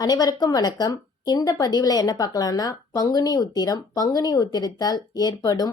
அனைவருக்கும் வணக்கம். இந்த பதிவில் என்ன பார்க்கலாம்னா பங்குனி உத்திரம். பங்குனி உத்திரத்தால் ஏற்படும்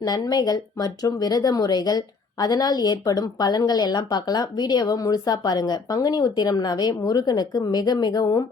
நன்மைகள் மற்றும் விரத முறைகள் அதனால் ஏற்படும் பலன்கள் எல்லாம் பார்க்கலாம். வீடியோவை முழுசாக பாருங்கள் பங்குனி உத்திரம்னாவே முருகனுக்கு மிக மிகவும்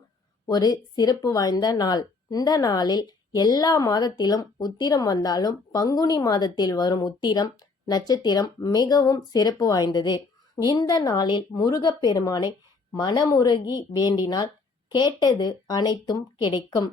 ஒரு சிறப்பு வாய்ந்த நாள். இந்த நாளில் எல்லா மாதத்திலும் உத்திரம் வந்தாலும் பங்குனி மாதத்தில் வரும் உத்திரம் நட்சத்திரம் மிகவும் சிறப்பு வாய்ந்தது. இந்த நாளில் முருகப்பெருமானை மனமுருகி வேண்டினால் கேட்டது அனைத்தும் கிடைக்கும்.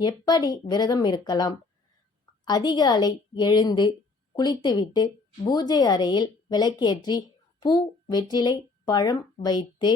எப்படி விரதம் இருக்கலாம்? அதிகாலை எழுந்து குளித்துவிட்டு பூஜை அறையில் விளக்கேற்றி பூ வெற்றிலை பழம் வைத்து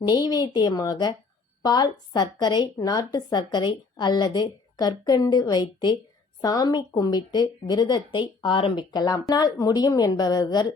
நெய்வேத்தியமாக பால் சர்க்கரை நாட்டு சர்க்கரை அல்லது கற்கண்டு வைத்து சாமி கும்பிட்டு விரதத்தை ஆரம்பிக்கலாம். என்னால் முடியும் என்பவர்கள்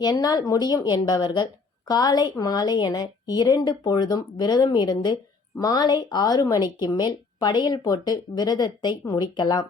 என்னால் முடியும் என்பவர்கள் காலை மாலை என இரண்டு பொழுதும் விரதம் இருந்து மாலை ஆறு மணிக்கு மேல் படையல் போட்டு விரதத்தை முடிக்கலாம்.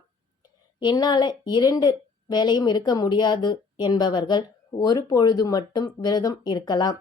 என்னால் இரண்டு வேலையும் இருக்க முடியாது என்பவர்கள் ஒரு பொழுது மட்டும் விரதம் இருக்கலாம்.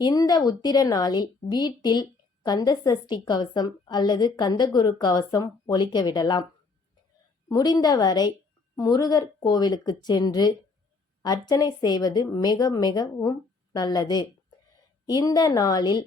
இந்த உத்திர நாளில் வீட்டில் கந்தசஷ்டி கவசம் அல்லது கந்தகுரு கவசம் ஒலிக்க விடலாம். முடிந்தவரை முருகர் கோவிலுக்கு சென்று அர்ச்சனை செய்வது மிக மிகவும் நல்லது. இந்த நாளில்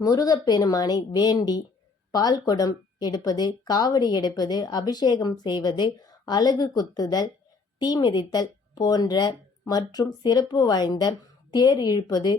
முருகப்பெருமானை வேண்டி பால் குடம் எடுப்பது காவடி எடுப்பது அபிஷேகம் செய்வது அழகு குத்துதல் தீ மிதித்தல் போன்ற மற்றும் சிறப்பு வாய்ந்த தேர் இழுப்பது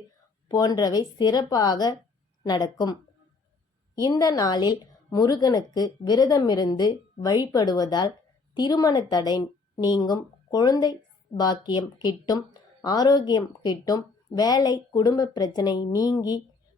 போன்றவை சிறப்பாக நடக்கும். இந்த நாளில் முருகனுக்கு விரதமிருந்து வழிபடுவதால் திருமண தடை நீங்கும். குழந்தை பாக்கியம் கிட்டும் ஆரோக்கியம் கிட்டும் வேலை குடும்ப பிரச்சனை நீங்கி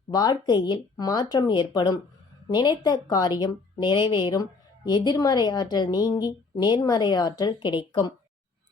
வாழ்க்கையில் மாற்றம் ஏற்படும். நினைத்த காரியம் நிறைவேறும். எதிர்மறை ஆற்றல் நீங்கி நேர்மறை ஆற்றல் கிடைக்கும்.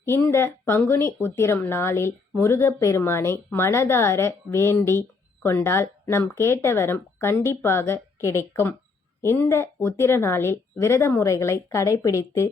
இந்த பங்குனி உத்திரம் நாளில் முருகப்பெருமானை மனதார வேண்டி கொண்டால் நம் கேட்டவரம் கண்டிப்பாக கிடைக்கும். இந்த உத்திர நாளில் விரத முறைகளை கடைபிடித்து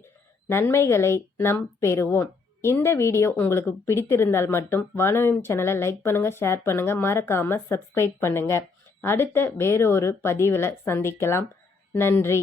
நன்மைகளை நம் பெறுவோம். இந்த வீடியோ உங்களுக்கு பிடித்திருந்தால் மட்டும் வானவியம் சேனலை லைக் பண்ணுங்கள் ஷேர் பண்ணுங்கள் மறக்காமல் சப்ஸ்கிரைப் பண்ணுங்கள் அடுத்த வேறொரு பதிவில் சந்திக்கலாம். நன்றி.